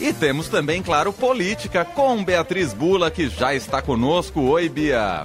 E temos também, claro, política com Beatriz Bula, que já está conosco. Oi, Bia.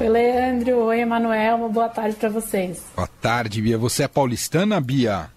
Oi, Leandro. Oi, Emanuel. Uma boa tarde para vocês. Boa tarde, Bia. Você é paulistana, Bia?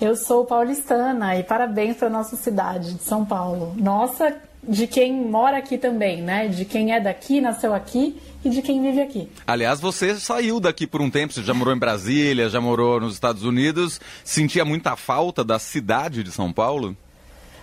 Eu sou paulistana e parabéns para nossa cidade de São Paulo. Nossa, de quem mora aqui também, né? De quem é daqui, nasceu aqui e de quem vive aqui. Aliás, você saiu daqui por um tempo, você já morou em Brasília, já morou nos Estados Unidos. Sentia muita falta da cidade de São Paulo?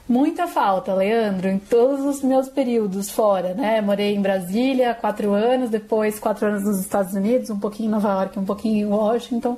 Muita falta, Leandro, em todos os meus períodos fora, né? Morei em Brasília quatro anos, depois quatro anos nos Estados Unidos, um pouquinho em Nova York, um pouquinho em Washington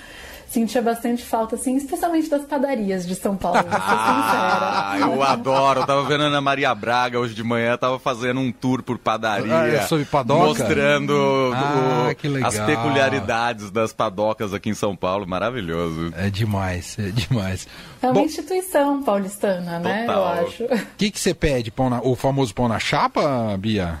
sentia bastante falta, assim, especialmente das padarias de São Paulo, vou ser ah, eu adoro. Eu tava vendo a Ana Maria Braga hoje de manhã, tava fazendo um tour por padaria. Ah, é sobre padoca? Mostrando ah, o, as peculiaridades das padocas aqui em São Paulo. Maravilhoso. É demais, é demais. É uma Bom, instituição paulistana, né? Total. Eu acho. O que, que você pede? Pão na, o famoso pão na chapa, Bia?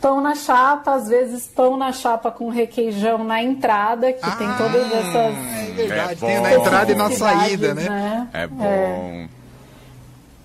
Pão na chapa, às vezes pão na chapa com requeijão na entrada, que ah, tem todas essas. É verdade, é tem na entrada e na saída, né? né? É bom. É.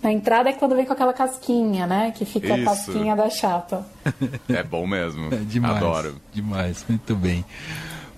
Na entrada é quando vem com aquela casquinha, né? Que fica Isso. a casquinha da chapa. É bom mesmo. É demais, Adoro. Demais, muito bem.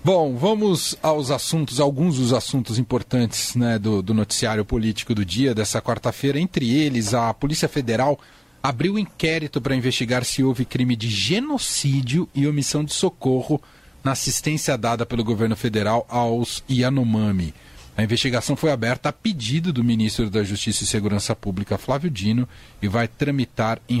Bom, vamos aos assuntos, alguns dos assuntos importantes né, do, do noticiário político do dia dessa quarta-feira. Entre eles, a Polícia Federal abriu inquérito para investigar se houve crime de genocídio e omissão de socorro na assistência dada pelo governo federal aos Yanomami. A investigação foi aberta a pedido do ministro da Justiça e Segurança Pública, Flávio Dino, e vai tramitar em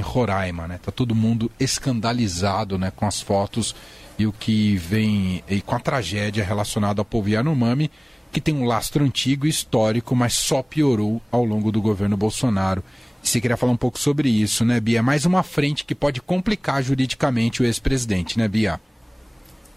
Roraima. Está né? Tá todo mundo escandalizado né, com as fotos e o que vem e com a tragédia relacionada ao povo Yanomami, que tem um lastro antigo e histórico, mas só piorou ao longo do governo Bolsonaro. Você queria falar um pouco sobre isso, né, Bia? Mais uma frente que pode complicar juridicamente o ex-presidente, né, Bia?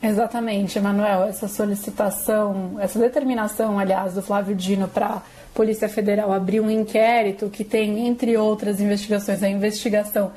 Exatamente, Emanuel. Essa solicitação, essa determinação, aliás, do Flávio Dino para a Polícia Federal abrir um inquérito que tem, entre outras investigações, a investigação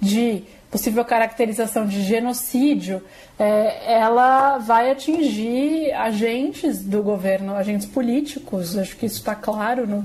de possível caracterização de genocídio, é, ela vai atingir agentes do governo, agentes políticos. Acho que isso está claro no,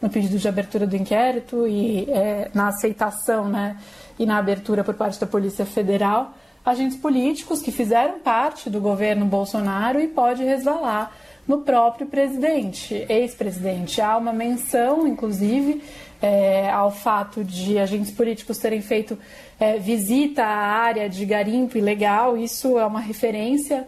no pedido de abertura do inquérito e é, na aceitação né, e na abertura por parte da Polícia Federal, agentes políticos que fizeram parte do governo Bolsonaro e pode resvalar no próprio presidente, ex-presidente. Há uma menção, inclusive, é, ao fato de agentes políticos terem feito é, visita à área de garimpo ilegal. Isso é uma referência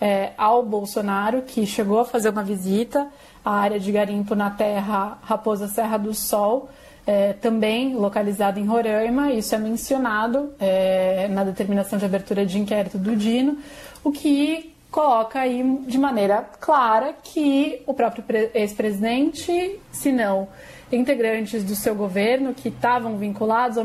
é, ao Bolsonaro, que chegou a fazer uma visita à área de garimpo na terra Raposa Serra do Sol, é, também localizada em Roraima. Isso é mencionado é, na determinação de abertura de inquérito do Dino, o que coloca aí de maneira clara que o próprio ex-presidente, se não integrantes do seu governo que estavam vinculados ao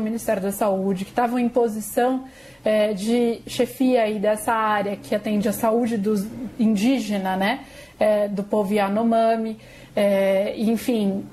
Ministério da Saúde, que estavam em posição é, de chefia aí dessa área que atende a saúde dos indígena, né, é, do povo Yanomami, é, enfim,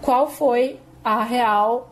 qual foi a real,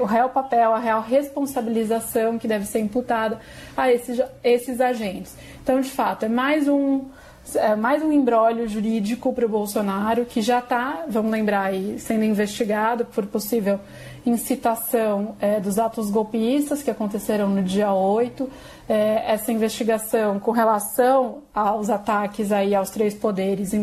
o real papel, a real responsabilização que deve ser imputada a esses, esses agentes. Então, de fato, é mais um é mais um embrólio jurídico para o Bolsonaro, que já está, vamos lembrar aí, sendo investigado por possível incitação é, dos atos golpistas que aconteceram no dia 8. É, essa investigação com relação aos ataques aí aos três poderes em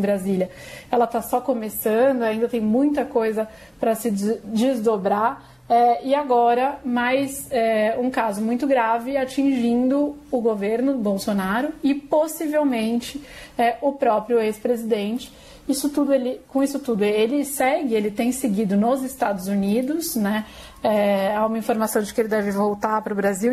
Brasília, ela está só começando, ainda tem muita coisa para se desdobrar. É, e agora, mais é, um caso muito grave atingindo o governo Bolsonaro e possivelmente é, o próprio ex-presidente. Isso tudo ele, com isso tudo, ele segue, ele tem seguido nos Estados Unidos, né? É, há uma informação de que ele deve voltar para o Brasil,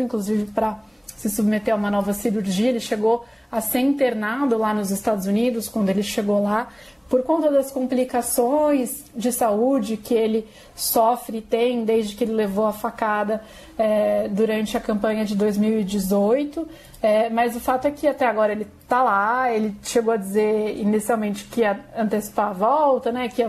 inclusive para se submeter a uma nova cirurgia. Ele chegou a ser internado lá nos Estados Unidos quando ele chegou lá por conta das complicações de saúde que ele sofre e tem desde que ele levou a facada é, durante a campanha de 2018. É, mas o fato é que até agora ele está lá, ele chegou a dizer inicialmente que ia antecipar a volta, né, que ia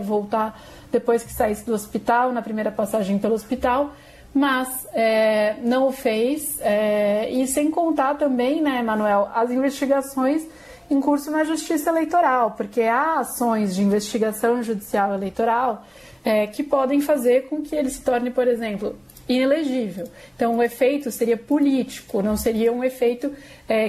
voltar depois que saísse do hospital, na primeira passagem pelo hospital, mas é, não o fez. É, e sem contar também, né, Manuel, as investigações em curso na Justiça Eleitoral, porque há ações de investigação judicial eleitoral é, que podem fazer com que ele se torne, por exemplo, inelegível. Então, o efeito seria político, não seria um efeito é,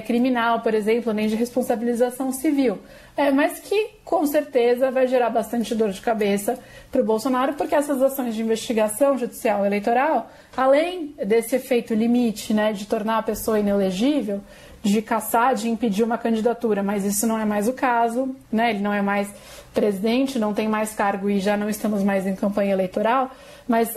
criminal, por exemplo, nem de responsabilização civil. É, mas que, com certeza, vai gerar bastante dor de cabeça para o Bolsonaro, porque essas ações de investigação judicial eleitoral, além desse efeito limite né, de tornar a pessoa inelegível, de caçar, de impedir uma candidatura, mas isso não é mais o caso, né? ele não é mais presidente, não tem mais cargo e já não estamos mais em campanha eleitoral. Mas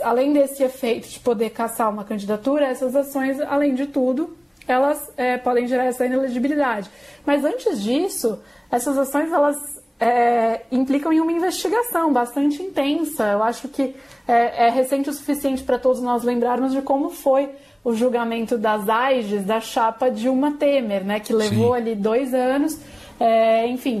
além desse efeito de poder caçar uma candidatura, essas ações, além de tudo, elas é, podem gerar essa inelegibilidade. Mas antes disso, essas ações elas é, implicam em uma investigação bastante intensa. Eu acho que é, é recente o suficiente para todos nós lembrarmos de como foi o julgamento das AIGES da chapa Dilma Temer, né, que levou Sim. ali dois anos é, enfim,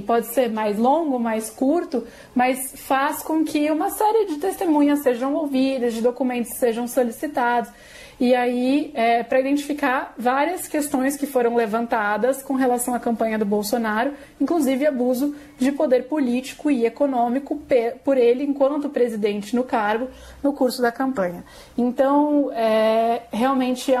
pode ser mais longo, mais curto, mas faz com que uma série de testemunhas sejam ouvidas, de documentos sejam solicitados. E aí, é, para identificar várias questões que foram levantadas com relação à campanha do Bolsonaro, inclusive abuso de poder político e econômico por ele enquanto presidente no cargo no curso da campanha. Então, é, realmente é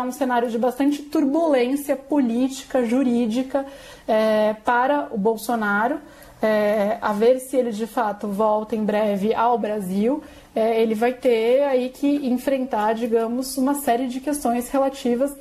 um cenário de bastante turbulência política, jurídica é, para o Bolsonaro. É, a ver se ele de fato volta em breve ao Brasil é, ele vai ter aí que enfrentar, digamos, uma série de questões relativas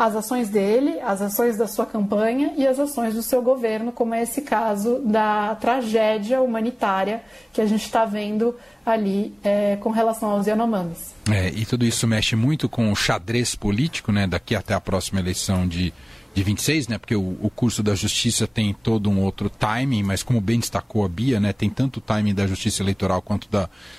às ações dele, às ações da sua campanha e às ações do seu governo, como é esse caso da tragédia humanitária que a gente está vendo ali é, com relação aos Yanomamis. É, e tudo isso mexe muito com o xadrez político, né, daqui até a próxima eleição de, de 26, né, porque o, o curso da justiça tem todo um outro timing, mas como bem destacou a Bia, né, tem tanto o timing da justiça eleitoral quanto da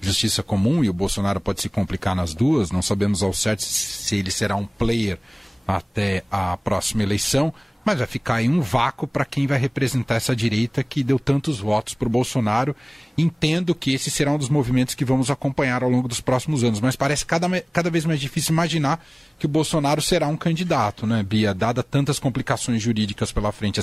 justiça comum e o Bolsonaro pode se complicar nas duas. Não sabemos ao certo se ele será um player até a próxima eleição, mas vai ficar em um vácuo para quem vai representar essa direita que deu tantos votos para o Bolsonaro. Entendo que esse será um dos movimentos que vamos acompanhar ao longo dos próximos anos, mas parece cada, cada vez mais difícil imaginar que o Bolsonaro será um candidato, né, Bia, dada tantas complicações jurídicas pela frente a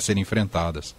serem enfrentadas.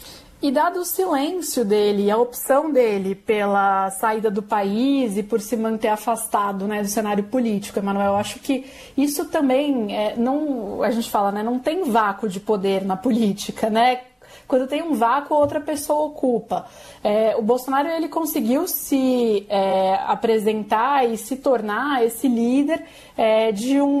E dado o silêncio dele, a opção dele pela saída do país e por se manter afastado né, do cenário político, Emanuel, acho que isso também é, não, a gente fala, né, não tem vácuo de poder na política, né? Quando tem um vácuo, outra pessoa ocupa. É, o Bolsonaro ele conseguiu se é, apresentar e se tornar esse líder é, de um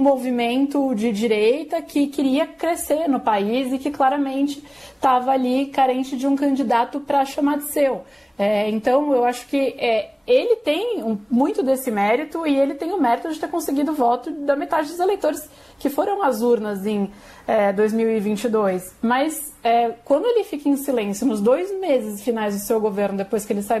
movimento de direita que queria crescer no país e que claramente estava ali carente de um candidato para chamar de seu. É, então, eu acho que é, ele tem um, muito desse mérito e ele tem o mérito de ter conseguido o voto da metade dos eleitores que foram às urnas em é, 2022. Mas é, quando ele fica em silêncio nos dois meses finais do seu governo, depois que ele sai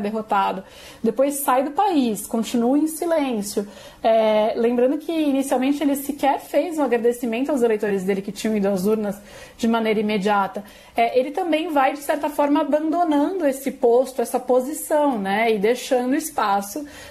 derrotado, depois sai do país, continua em silêncio, é, lembrando que inicialmente ele sequer fez um agradecimento aos eleitores dele que tinham ido às urnas de maneira imediata, é, ele também vai, de certa forma, abandonando esse posto, essa posição, né, e deixando espaço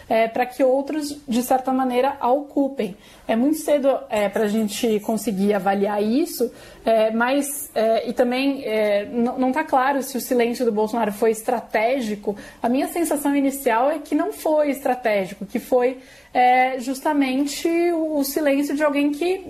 é, para que outros, de certa maneira, a ocupem. É muito cedo é, para a gente conseguir avaliar isso, é, mas é, e também é, não está claro se o silêncio do Bolsonaro foi estratégico. A minha sensação inicial é que não foi estratégico, que foi é, justamente o, o silêncio de alguém que,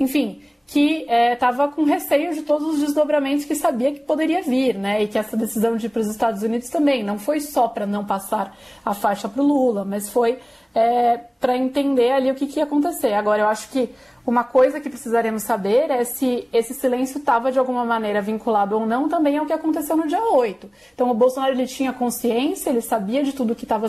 enfim, que estava é, com receio de todos os desdobramentos que sabia que poderia vir, né? E que essa decisão de ir para os Estados Unidos também não foi só para não passar a faixa para o Lula, mas foi é, para entender ali o que, que ia acontecer. Agora, eu acho que uma coisa que precisaremos saber é se esse silêncio estava de alguma maneira vinculado ou não também ao que aconteceu no dia 8. Então, o Bolsonaro ele tinha consciência, ele sabia de tudo que estava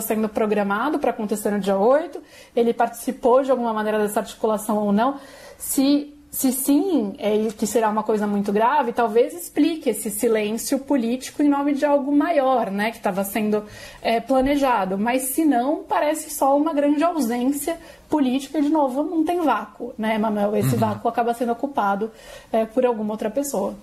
sendo programado para acontecer no dia 8, ele participou de alguma maneira dessa articulação ou não. Se se sim, é, que será uma coisa muito grave, talvez explique esse silêncio político em nome de algo maior, né, que estava sendo é, planejado. Mas se não, parece só uma grande ausência política e, de novo, não tem vácuo, né, Manuel? Esse uhum. vácuo acaba sendo ocupado é, por alguma outra pessoa.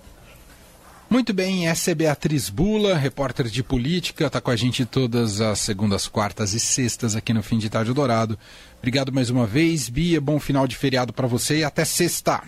Muito bem, essa é Beatriz Bula, repórter de política, está com a gente todas as segundas, quartas e sextas aqui no Fim de Tarde Dourado. Obrigado mais uma vez, Bia, bom final de feriado para você e até sexta.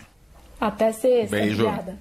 Até sexta, Beijo. obrigada.